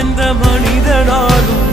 எந்த மனிதனாலும்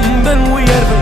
உந்தன் உயர்வை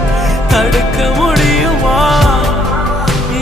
தடுக்க முடியுமா?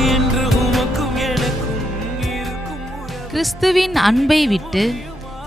என்று உமக்கும் எனக்கும் இருக்கும் கிறிஸ்துவின் அன்பை விட்டு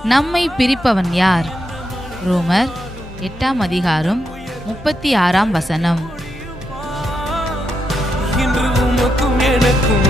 நம்மை பிரிப்பவன் யார்? ரோமர் எட்டாம் அதிகாரம் முப்பத்தி ஆறாம் வசனம். இன்று உமக்கும் எனக்கும்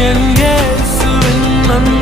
என் இயேசுவின் நன்